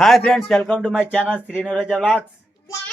Hi friends welcome to my channel Sriniroja vlogs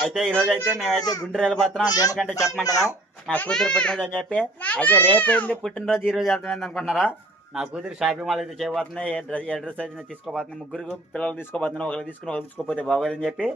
అయితే ఈ రోజు అయితే మేమైతే గుంటూరు వెళ్ళిపోతున్నాం దేనికంటే చెప్పమంటారా? నా కూతురు పుట్టినరోజు అని చెప్పి. అయితే రేపైంది పుట్టినరోజు? ఈ రోజు వెళ్తామని అనుకుంటున్నారా? నా కూతురు షాపింగ్ మాల్ అయితే చేయబోతున్నాయి. ఏ డ్రెస్ ఏ డ్రెస్ అయితే తీసుకోబోతున్నాయి? ముగ్గురు పిల్లలు తీసుకోబోతున్నాను. ఒకరు తీసుకుని ఒకరు తీసుకోపోతే బాగోదని చెప్పి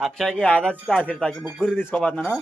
అక్షయ్కి ఆదర్శకి ఆశీర్తాకి ముగ్గురు తీసుకోబోతున్నాను.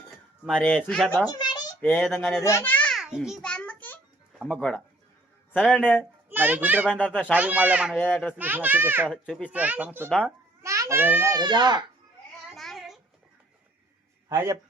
మరి చూసేద్దాం. ఏ విధంగా అనేది. అమ్మకు కూడా. సరే అండి మరి గుంటూరు పోయిన తర్వాత షాపింగ్ మాల్లో మనం ఏ డ్రెస్ తీసుకున్నా చూపిస్తా చూపిస్తాం. చూద్దాం. రజా. హాయ్ చెప్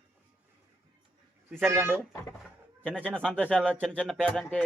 చూశారు కండి చిన్న చిన్న సంతోషాలు చిన్న చిన్న పేదంటే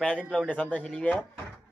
పేదింట్లో ఉండే సంతోషాలు ఇవే.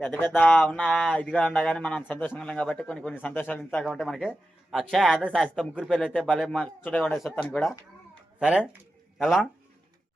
పెద్ద పెద్ద ఉన్న ఇదిగా ఉండగానే మనం సంతోషంగా ఉన్నాం కాబట్టి కొన్ని కొన్ని సంతోషాలు ఇంతగా ఉంటే మనకి అక్షయ ఆదర్శ ముగ్గురు పేర్లు అయితే భలే మచ్చుడే ఉండే సొత్తానికి కూడా. సరే? ఎలా?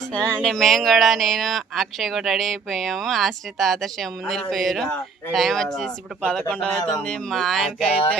సరే అండి మేము కూడా నేను అక్షయ్ కూడా రెడీ అయిపోయాము. ఆశ్రిత ఆదర్శ ముందు వెళ్ళిపోయారు. టైం వచ్చేసి ఇప్పుడు పదకొండు అవుతుంది. మా ఆయనకి అయితే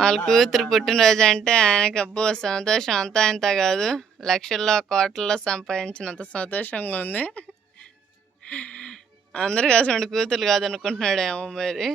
వాళ్ళ కూతురు పుట్టినరోజు అంటే ఆయనకి అబ్బో సంతోషం. అంతా ఇంత కాదు. లక్షల్లో కోట్లలో సంపాదించినంత సంతోషంగా ఉంది. అందరు కాసి కూతురు కాదు అనుకుంటున్నాడేమో మరి.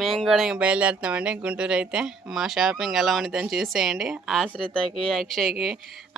మేము కూడా ఇంక బయలుదేరుతామండి గుంటూరు అయితే. మా షాపింగ్ ఎలా ఉంటుందని చూసేయండి. ఆశ్రితకి అక్షయ్కి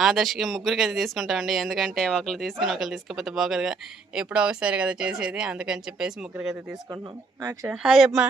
ఆదర్శకి ముగ్గురికి అయితే తీసుకుంటామండి. ఎందుకంటే ఒకరు తీసుకుని ఒకరు తీసుకపోతే బాగోదు కదా. ఎప్పుడో ఒకసారి కదా చేసేది. అందుకని చెప్పేసి ముగ్గురికి అయితే తీసుకుంటున్నాం. అక్షయ్ హాయ్ అమ్మా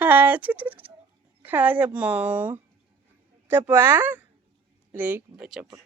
హాయ్. చిక్ చిక్ హాయ్ చెప్పమ్మా. చెప్పా లేక్ చెప్పు.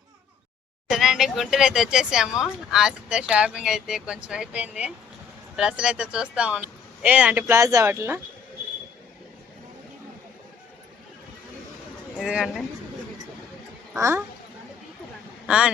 సరేనండి గుంటూరు అయితే వచ్చేసాము. ఆశ్రిత షాపింగ్ అయితే కొంచెం అయిపోయింది. డ్రెస్సులు అయితే చూస్తాము ఏదంటే ప్లాజా వాటిలో? ఇదిగండి.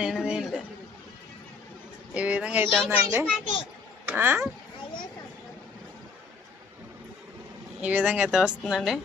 నేను దీనిలే ఈ విధంగా అయితే ఉందండి. ఈ విధంగా అయితే వస్తుందండి.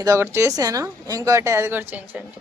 ఇది ఒకటి చూసాను ఇంకోటి అది కూడా చేయించండి.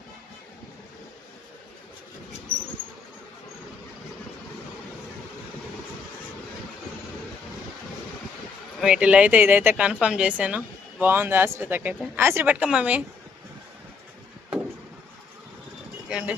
వీటిలో అయితే ఇదైతే కన్ఫర్మ్ చేశాను. బాగుంది ఆశ్రీ అయితే ఆశ్రి పట్టుకో మమ్మీ. ఇదిగోండి.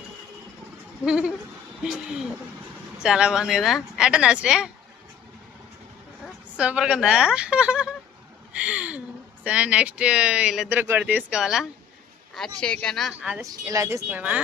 చాలా బాగుంది కదా. ఎట్టంది ఆశ్రీ? సూపర్గా ఉందా? సరే నెక్స్ట్ వీళ్ళిద్దరు కూడా తీసుకోవాలా? అక్షయ్ కన్నా ఆదర్శ్ ఇలా తీసుకున్నామా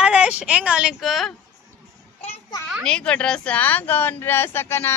ఆదర్శ్ ఏం కావాలి నీకు? నీకు డ్రెస్సా? గౌన్ డ్రెస్ అక్కనా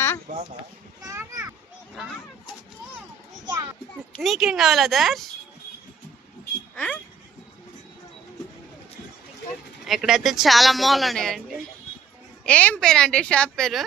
నీకేం కావాలి ఆ? ఇక్కడైతే చాలా మాల్ ఉన్నాయండి. ఏం పేరు అంటే షాప్ పేరు?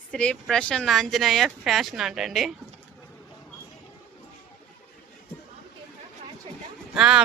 శ్రీ ప్రసన్న ఆంజనేయ ఫ్యాషన్ అంటండి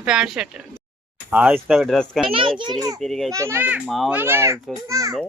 ప్యాంట్ షర్ట్. ఆయిస్తా డ్రెస్ కండి తిరిగి తిరిగి అయితే మామూలుగా చూస్తుందండి.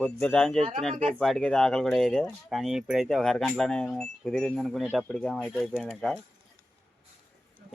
పొద్దుట నుంచి వచ్చినట్టు ఇప్పటికి అయితే ఆకలి కూడా అయ్యేది. కానీ ఇప్పుడైతే ఒక అరగంటలోనే కుదిరింది అనుకునేటప్పటికి అయితే అయిపోయింది ఇంకా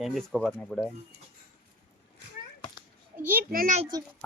ఏం తీసుకోపోతున్నాయి ఇప్పుడు?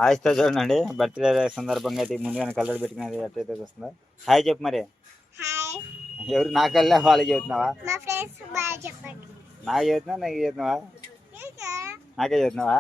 ఆయిస్తా చూడండి. బర్త్డే సందర్భంగా అయితే ముందుగానే కలర్ పెట్టుకునేది ఎట్లయితే వస్తుందో హాయ్ చెప్పు మరి. ఎవరు నాకల్లా వాళ్ళకి చెబుతున్నావా? చెప్పండి. నాకు చెబుతున్నావా? నాకు చెబుతున్నావా? నాకే చెబుతున్నావా?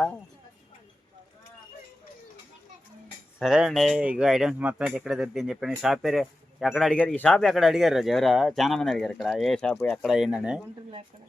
సరే అండి ఇగో ఐటమ్స్ మొత్తం అయితే ఎక్కడ దొరుకుతాయని చెప్పండి షాప్ పేరు ఎక్కడ అడిగారు? ఈ షాప్ ఎక్కడ అడిగారు రోజు? ఎవరా? చాలా మంది అడిగారు ఇక్కడ. ఏ షాప్ ఎక్కడ ఏందని?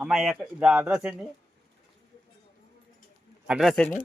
అమ్మ ఎక్కడ ఇది అడ్రస్ ఏంది? అడ్రస్ ఏంది?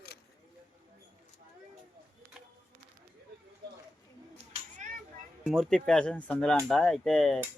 మూర్తి ఫ్యాషన్ సందులో అంట. అయితే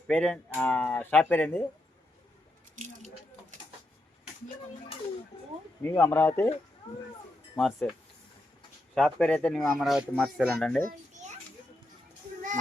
పేరే షాప్ పేరేంది నీవు అమరావతి? మార్సెల్ షాప్ పేరు అయితే న్యూ అమరావతి మార్సెల్ అండి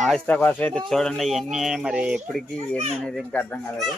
ఆయిస్తా కోసం అయితే చూడండి ఇవన్నీ మరి ఎప్పటికీ ఏంది అనేది ఇంకా అర్థం కాలేదు.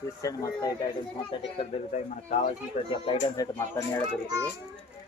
చూసేయండి మొత్తం అయితే ఐటమ్స్ మొత్తం అయితే ఇక్కడ దొరుకుతాయి. మనకు కావాల్సిన ప్రతి ఒక్క ఐటమ్స్ అయితే మొత్తం ఏడ దొరుకుతాయి.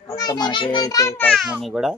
మొత్తం మనకి అయితే కావాల్సినవన్నీ కూడా.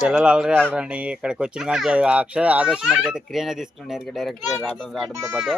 పిల్లలు అలరే అలరండి ఇక్కడికి వచ్చిన కానీ అక్షయ ఆదర్శ మటుకైతే అయితే క్రేనే తీసుకుని నేరుగా డైరెక్ట్ రావడం రావడంతో పాటు.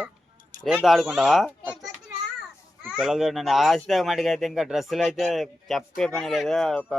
రేపు ఆడుకుంటావా పిల్లలు చూడండి ఆశ మటుకు అయితే ఇంకా డ్రెస్సులు అయితే చెప్పే పని లేదు. ఒక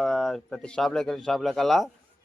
ప్రతి షాప్లోకి వెళ్ళిన షాప్లో కల్లా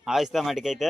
ఆయిస్తా మటుకు అయితే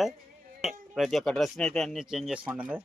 ప్రతి ఒక్క డ్రెస్ని అయితే అన్ని చేంజ్ చేసుకుంటుంది.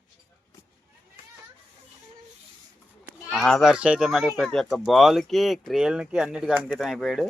ఆదర్శ అయితే మటుకు ప్రతి ఒక్క బాల్కి క్రియలకి అన్నిటికీ అంకితం అయిపోయాడు.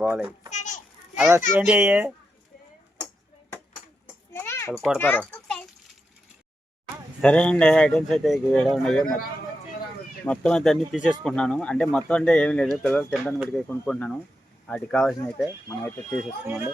బాల్ అయి ఆదర్శ ఏంటి అయ్యే వాళ్ళు కొడతారు. సరేనండి ఐటమ్స్ అయితే ఇక్కడ ఉన్నాయి మొత్తం మొత్తం అయితే అన్ని తీసేసుకుంటున్నాను. అంటే మొత్తం అంటే ఏం లేదు. పిల్లలు తినడానికి పెడితే కొనుక్కుంటున్నాను. వాటికి కావాల్సిన అయితే మనం అయితే తీసేసుకున్నాండి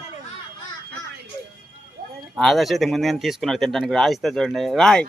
ఆదర్శ అయితే ముందుగానే తీసుకున్నాడు తినడానికి కూడా. ఆశిస్తే చూడండి. వాయ్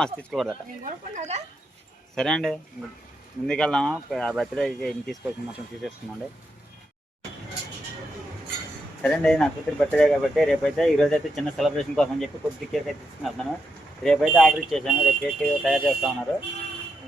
మస్తు తీసుకోకూడదట. సరే అండి. ముందుకెళ్దాము? ఆ బర్త్డే ఎన్ని తీసుకోవచ్చు మొత్తం తీసేసుకున్నాండి సరే అండి నా కూతురు బర్త్డే కాబట్టి రేపైతే ఈరోజు అయితే చిన్న సెలబ్రేషన్ కోసం చెప్పి కొద్ది కేక్ అయితే తీసుకున్నాను రేపైతే ఆర్డర్ ఇచ్చేసాను. రేపు కేక్ తయారు చేస్తా ఉన్నారు.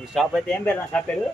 ఈ షాప్ అయితే ఏం పేరు నా షాప్ పేరు?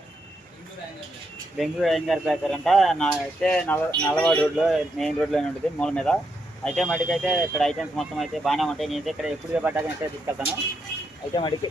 బెంగళూరు అయ్యంగారి బేకర్ అంట నా అయితే నల నల్లవాడ రోడ్లో మెయిన్ రోడ్లోనే ఉంటుంది మూల మీద. అయితే మటుకైతే ఇక్కడ ఐటమ్స్ మొత్తం అయితే బాగానే ఉంటాయి. నేనైతే ఇక్కడ ఎప్పుడు పడ్డాక ఇక్కడ తీసుకెళ్తాను. అయితే మటుకి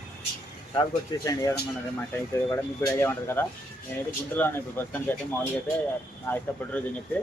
షాప్ కూడా చూసేయండి ఏదన్నా మా అయితే కూడా మీకు కూడా ఐడియా ఉంటుంది కదా. నేనైతే గుంటూరులో ఉన్నాను ఇప్పుడు. ప్రస్తుతానికి అయితే మామూలుగా అయితే నా అయితే పుట్టినరోజు అని చెప్పి.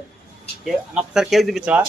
కే అన్న ఒకసారి కేక్ చూపించవా?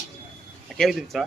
కేక్ చూపించవా?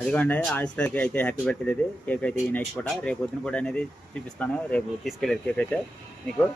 అదిగోండి ఆయిస్తాకి అయితే హ్యాపీ బర్త్డేది కేక్ అయితే ఈ నైట్ పూట. రేపు పొద్దున పూట అనేది చూపిస్తాను. రేపు తీసుకెళ్ళేది కేక్ అయితే మీకు.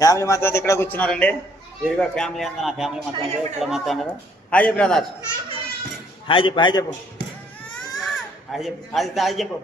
ఫ్యామిలీ మొత్తం అయితే ఇక్కడ కూర్చున్నారండి. ఇదిగో ఫ్యామిలీ అంతా నా ఫ్యామిలీ మొత్తం ఇక్కడ మొత్తం ఉన్నారు హాయ్ చెప్పు బ్రదర్ హాయ్ చెప్పు హాయ్ చెప్పు. హాయ్ చెప్పు హాయ్ హాయ్ చెప్పు.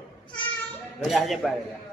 రోజు హాయ్ చెప్పు హాయ్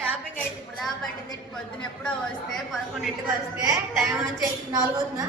షాపింగ్ అయితే ఇప్పుడు దాకా పట్టింది పొద్దున ఎప్పుడో వస్తే పదకొండింటికి వస్తే టైం వచ్చేసి నాలుగు అవుతుందా?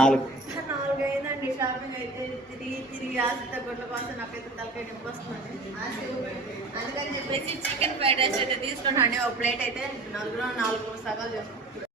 నాలుగు. నాలుగు అయిందండి షాపింగ్ అయితే. తిరిగి తిరిగి ఆశతో గుడ్ల కోసం నాకైతే తలకాయ నొప్పి వస్తుంది. అందుకని చెప్పేసి చికెన్ ఫ్రైడ్ రైస్ అయితే తీసుకున్నాండి ఒక ప్లేట్ అయితే నలుగురు నాలుగు సగాలు చేసుకుంటాం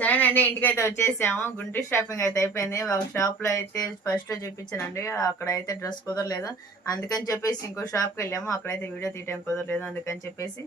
సరేనండి ఇంటికైతే వచ్చేసాము. గుంటూరు షాపింగ్ అయితే అయిపోయింది. ఒక షాప్లో అయితే ఫస్ట్ చూపించానండి అక్కడ అయితే డ్రెస్ కుదరలేదు. అందుకని చెప్పేసి ఇంకో షాప్కి వెళ్ళాము. అక్కడైతే వీడియో తీయడం కుదరలేదు. అందుకని చెప్పేసి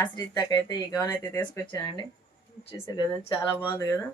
ఆశ్రితకైతే ఈ గౌన్ అయితే తీసుకొచ్చానండి. చూసారు కదా చాలా బాగుంది కదా.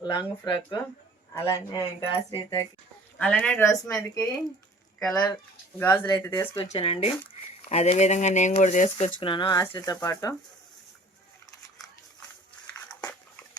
లాంగ్ ఫ్రాక్ అలానే ఇంకా ఆశ్రితకి అలానే డ్రెస్ మీదకి కలర్ గాజులు అయితే తీసుకొచ్చానండి. అదే విధంగా నేను కూడా తీసుకొచ్చుకున్నాను ఆశ్రిత పాటు.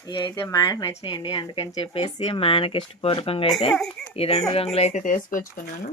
ఇవైతే అయితే మా ఆయనకు నచ్చినాయండి. అందుకని చెప్పేసి మా ఆయనకి ఇష్టపూర్వకంగా అయితే ఈ రెండు రంగులు అయితే తీసుకొచ్చుకున్నాను.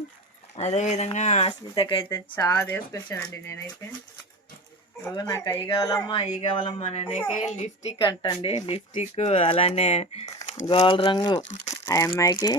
అదేవిధంగా ఆశ్రితకి అయితే చాలా తీసుకొచ్చానండి నేనైతే. ఓ నాకు అవి కావాలమ్మా అవి కావాలమ్మా నేనైతే లిప్స్టిక్ అంటండి. లిప్స్టిక్ అలానే గోల్డ్ రంగు ఆ అమ్మాయికి.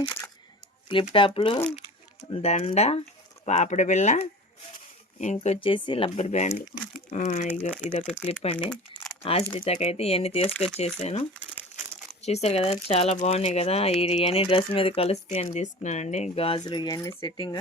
క్లిప్ టాప్లు దండ పాపడి బిళ్ళ ఇంకొచ్చేసి లబ్బర్ బ్యాండ్. ఇగో ఇదొక క్లిప్ అండి. ఆశ్రితకి అయితే ఇవన్నీ తీసుకొచ్చేసాను. చూసారు కదా చాలా బాగున్నాయి కదా. ఇది ఇవన్నీ డ్రెస్ మీద కలుస్తాయి అని తీసుకున్నానండి. గాజులు ఇవన్నీ సెట్టింగ్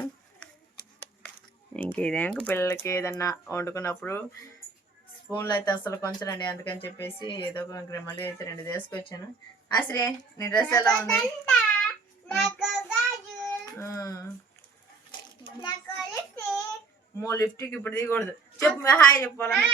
ఇంక ఇదేంక పిల్లలకి ఏదన్నా వండుకున్నప్పుడు స్పూన్లు అయితే అసలు కొంచెండి అందుకని చెప్పేసి ఏదో ఒక మళ్ళీ అయితే రెండు తీసుకొచ్చాను. ఆశ్రే నీ డ్రెస్ ఎలా ఉంది? మో లిఫ్ట్కి ఇప్పుడు దిగకూడదు చెప్పు హాయ్ చెప్పాలని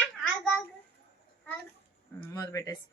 మొదలు పెట్టేసి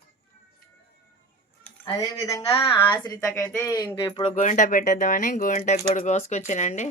అదే విధంగా ఆశ్రితకైతే ఇంక ఇప్పుడు గోంట పెట్టేద్దామని గోంట కూడా కోసుకొచ్చానండి.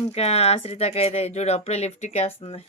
ఇంకా ఆశ్రితకైతే చూడు అప్పుడే లిఫ్ట్కి వేస్తుంది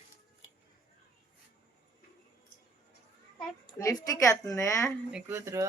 లిఫ్ట్కి వేస్తుంది నీ కూతురు.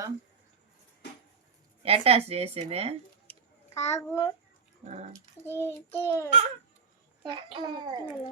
ఎట్టా చేసేది?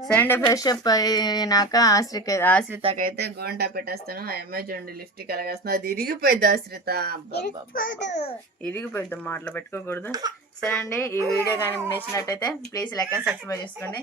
సండే ఫ్రెష్ అప్ అయినాక ఆశ్రిత ఆశ్రితకి అయితే గోంట పెట్టేస్తాను. ఆ అమ్మాయి చూడండి లిఫ్ట్కి ఎలాగేస్తుంది అది ఇరిగిపోయింది ఆశ్రిత. అబ్బబ్బబ్బ. ఇరిగిపోయింది మాటలు పెట్టుకోకూడదు. సరే అండి ఈ వీడియో కానీ నచ్చినట్టయితే ప్లీజ్ లైక్ అండ్ సబ్స్క్రైబ్ చేసుకోండి.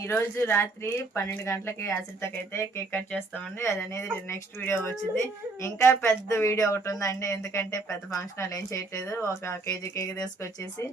ఈరోజు రాత్రి పన్నెండు గంటలకి ఆశ్రితకి అయితే కేక్ కట్ చేస్తామండి. అది అనేది నెక్స్ట్ వీడియో వచ్చింది. ఇంకా పెద్ద వీడియో ఒకటి ఉందండి. ఎందుకంటే పెద్ద ఫంక్షన్ హాల్ ఏం చేయట్లేదు. ఒక కేజీ కేక్ తీసుకొచ్చేసి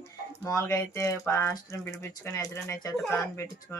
మామూలుగా అయితే పాస్టర్ని పిలిపించుకొని ఎదురనే చేత ప్రార్థన పెట్టించుకో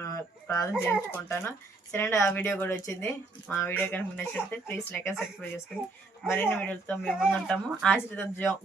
ప్రార్థన చేయించుకుంటాను. సరే అండి ఆ వీడియో కూడా వచ్చింది. మా వీడియో కనుక మీకు నచ్చితే ప్లీజ్ లైక్ అండ్ సబ్స్క్రైబ్ చేసుకోండి. మరిన్ని వీడియోలతో మేము ముందుంటాము. ఆశ్రిత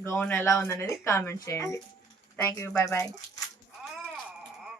గౌన్ ఎలా ఉందనేది కామెంట్ చేయండి. Thank you. Bye bye.